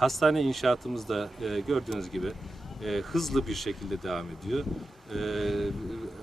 Hastane inşaatımız da e, gördüğünüz gibi e, hızlı bir şekilde devam ediyor.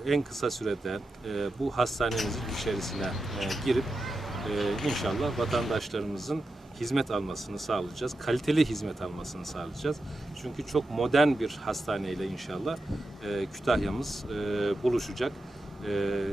E, en kısa sürede bu hastanemizin içerisine girip inşallah vatandaşlarımızın hizmet almasını sağlayacağız. Kaliteli hizmet almasını sağlayacağız. Çünkü çok modern bir hastaneyle inşallah Kütahya'mız buluşacak. E,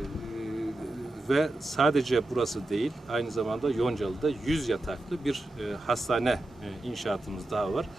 ve sadece burası değil, aynı zamanda Yoncalı'da 100 yataklı bir e, hastane e, inşaatımız daha var.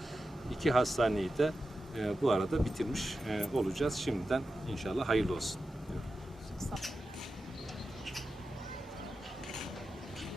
İki hastaneyi de e, bu arada bitirmiş e, olacağız. Şimdiden inşallah hayırlı olsun. Olun.